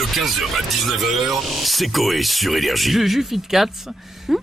De 15h à 19h, c'est Coé sur Énergie. Juju Fit Cats,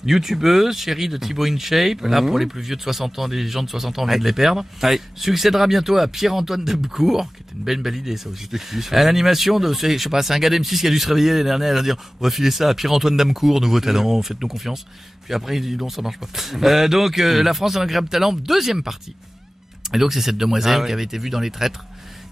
youtubeuse, chérie de Thibaut InShape, là pour les plus vieux de 60 ans, des gens de 60 ans, on vient de les perdre. Aïe. Succédera bientôt à Pierre-Antoine Debcourt, qui était une belle belle idée ça aussi. À l'animation de, c'est- je sais pas, c'est un gars d'M6 qui a dû se réveiller l'année dernière, il a dire, on va filer ça à Pierre-Antoine Damcourt, nouveau talent, faites-nous confiance. Puis après il dit non, ça marche pas. Euh, donc euh, la France a un incroyable talent, deuxième partie. Et donc c'est cette demoiselle Ah ouais. qui avait été vue dans les traîtres.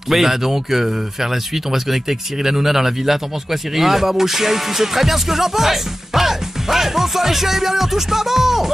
Qui Oui. va donc euh, faire la suite. On va se connecter avec Cyril Hanouna dans la villa. T'en penses quoi, Cyril Ah bah mon chéri, tu sais très bien ce que j'en pense Ouais, ouais, Bonsoir les chéris, bienvenue on touche pas bon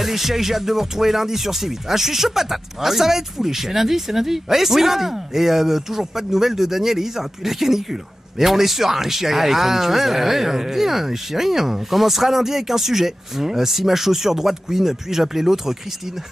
Eh, Les chéris, j'ai hâte de vous retrouver lundi sur C8. Ah, je suis chaud patate Ah, ça va être fou les C'est chéris lundi, c'est lundi. Oui, c'est Oui. lundi Ah. Et euh, toujours pas de nouvelles de Daniel et Isa depuis la canicule mais on est serein les chéris Ah, les chroniqueuses, ouais, ouais, ouais, ouais, on ouais. dit, hein, les chéris hein. On commencera lundi avec un sujet Euh, Si ma chaussure droite queen, puis-je appeler l'autre Christine?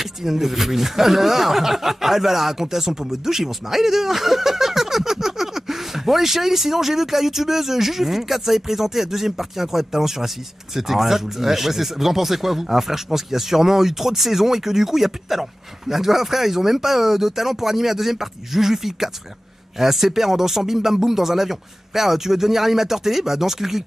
Christine and the Queen. Ah, Elle va la raconter à son pommeau de douche, ils vont se marier les deux hein. Bon les chéris, sinon j'ai vu que la youtubeuse Juju Fit 4 avait présenté la deuxième partie incroyable talent sur A6. C'est Alors là, exact. je vous dis, ouais, ouais, c'est. Vous en pensez quoi, vous Ah frère, je pense qu'il y a sûrement eu trop de saisons et que du coup il y a plus de talent. Ah, tu vois frère, ils ont même pas euh, de talent pour animer la deuxième partie. Juju Fit 4 frère. Euh, ses pères en dansant bim bam boum dans un avion. Frère, euh, tu veux devenir animateur télé Bah danse clic clic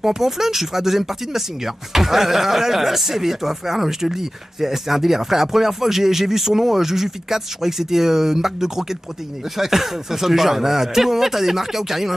pom flunch, tu feras la deuxième partie de. Ah, là, je vois le CV toi frère, non mais je te le dis. C'est un délire. Frère, la première fois que j'ai vu son nom, euh, Juju Fit 4, je croyais que c'était euh, une marque de croquettes protéinées. C'est vrai que ça, ça sonne pareil. là, à tout moment, t'as des marques qui arrivent.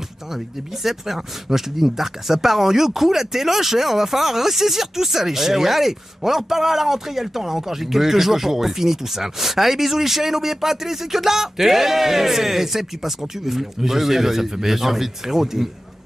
Putain, avec des biceps, frère. Non, je te dis, une dark. Ça part en lieu cool à téloche, hein. On va falloir ressaisir tout ça, les chéris. ouais. Allez, on en reparlera à la rentrée, il y a le temps, là, encore. J'ai quelques, quelques jours, jours, pour, oui. pour finir tout ça. Allez, bisous, les chéris. N'oubliez pas, la télé, c'est que de là. Télé C'est Seb, tu passes quand tu veux, frérot. Oui, je sais, mais ça me fait bien sûr. Frérot, t'es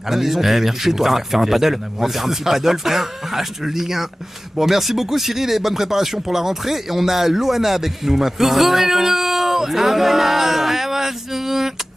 à la maison, Eh, merci chez toi, frère. Faire un paddle. On va faire un petit paddle, frère. Ah, je te le dis, hein. Bon, merci beaucoup, Cyril, et bonne préparation pour la rentrée. Et on a Loana avec nous maintenant. Coucou mes loulous Ah,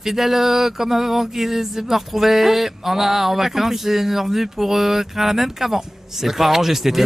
Fidèle euh, comme avant qu'ils se me retrouver. On a en vacances, c'est revenu pour euh, faire la même qu'avant. C'est pas arrangé cet été.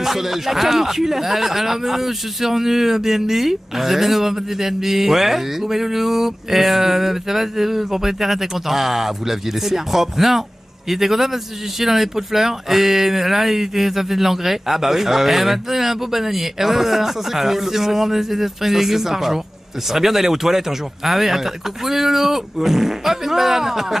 Ah, pris le soleil, je crois. Alors, alors, alors, mais nous, je suis revenu à BNB. Vous avez nos des BNB. Ouais. Coucou mes loulous. Et euh, ça va, le propriétaire était content. Ah, vous l'aviez laissé propre. Non, il était content parce que j'ai chié dans les pots de fleurs. Et là, il était, ça fait de l'engrais. Ah bah oui. et maintenant, il a un beau bananier. Ça, c'est cool. C'est mon moment d'essayer de légumes par jour. Ça. serait bien d'aller aux toilettes un jour. Ah oui, attends, coucou les loulous. Hop, une banane.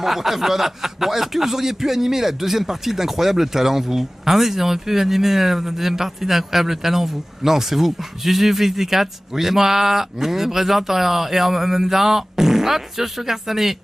Bon, bref. Bon, est-ce que vous auriez pu animer la deuxième partie d'Incroyable Talent, vous? Ah oui, ils auraient pu animer la deuxième partie d'Incroyable Talent, vous. Non, c'est vous. Juju Fifty-Cat, Oui. c'est moi. Mmh. Je présente en- et en même temps, hop, sur Sugar Sammy.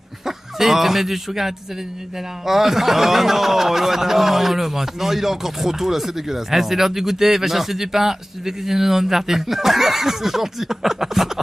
Si, tu mets du sugar et tout ça, de là. Ah, non, non, Loana. Non, non, il est encore trop tôt, là, c'est dégueulasse. Ah, Non. c'est l'heure du goûter, va Non. chercher du pain, je te fais cuisiner dans une tartine. c'est gentil.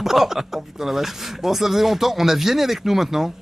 bon, oh putain la vache. Bon, ça faisait longtemps. On a Vianney avec nous maintenant.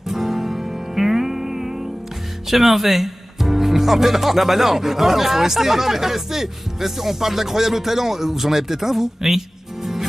Je m'en vais. Non, mais non. Non bah non. Non, non, faut rester. Non, non, mais restez. Restez. On parle d'incroyable talent. Vous en avez peut-être un, vous? Oui.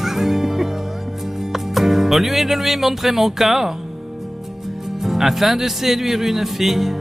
Au lieu de lui montrer mon corps, afin de séduire une fille,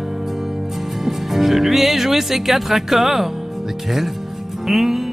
je lui ai joué ces quatre accords. Lesquels? Hmm.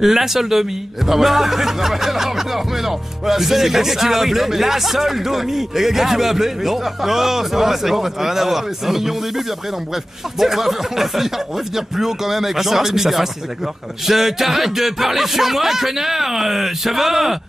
La soldomie. Eh ben voilà. non, mais non, mais non, mais non. Voilà, c'est quelqu'un qui m'a appelé Non, mais- La seule Domi. Y'a quelqu'un qui m'a appelé Non Non, c'est bon, ça y est, rien à voir. C'est mignon au début, puis après, non, bref. Bon, on va, on va finir, on va finir plus haut quand même avec Ah, c'est ça Bigard. fasse, c'est d'accord quand même. Je t'arrête de parler sur moi, connard euh, Ça va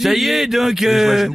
Ça y est, donc... Euh,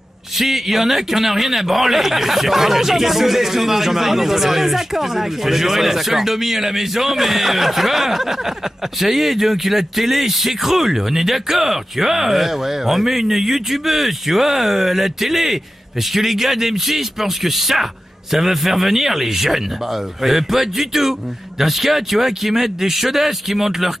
si, il y en a qui en a rien à branler. je expliquez, Jean-Marie On est euh, accords là. Joué la D'accord. soldomie à la maison, mais euh, tu vois, ça y est, donc la télé s'écroule, on est d'accord, tu vois. euh, Ouais, ouais, On ouais. met une youtubeuse, tu vois, euh, à la télé, parce que les gars d'M6 pensent que ça, ça va faire venir les jeunes. Bah, euh, Euh, pas du tout. Dans ce cas, tu vois, qui mettent des chaudasses qui montent leur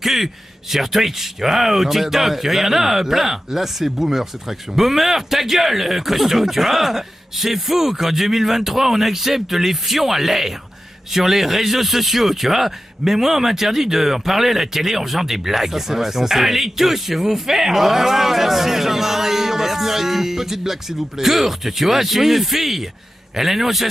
cul sur Twitch, tu vois, non, mais- TikTok, il y en a là- plein. Là, c'est boomer, cette réaction. Boomer, ta gueule, euh, costaud, tu vois C'est fou qu'en 2023, on accepte les fions à l'air sur les réseaux sociaux, tu vois Mais moi, on m'interdit de en parler à la télé en faisant des blagues. Ça, vrai, ça. Allez tous vous faire merci Jean-Marie, On va merci. finir avec une petite blague, s'il vous plaît. Courte, tu vois, c'est une fille. Elle annonce à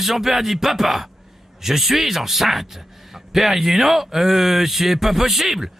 son père, dit « Papa, je suis enceinte. » Père, il dit « Non, euh, c'est pas possible. »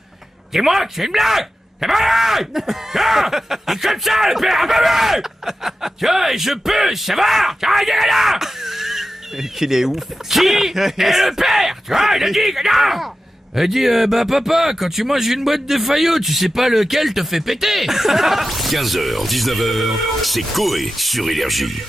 Dis-moi que c'est une blague C'est pas vrai Tu vois Il est comme ça, le père, ah bah Tu vois, et je peux savoir Tu vois, il est là Qu'il est ouf. Qui est le père Tu vois, il a dit non Elle dit euh, Bah papa, quand tu manges une boîte de faillots, tu sais pas lequel te fait péter 15h, 19h, c'est Coé sur Énergie.